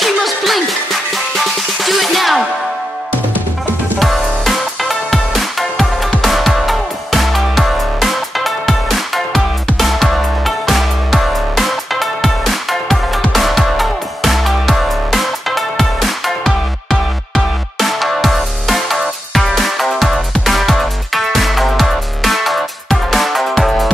She must blink. Do it now.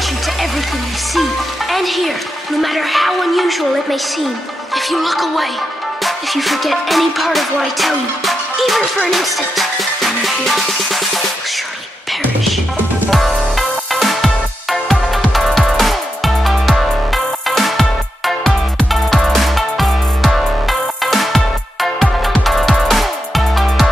attention to everything you see and hear, no matter how unusual it may seem. If you look away, if you forget any part of what I tell you, even for an instant,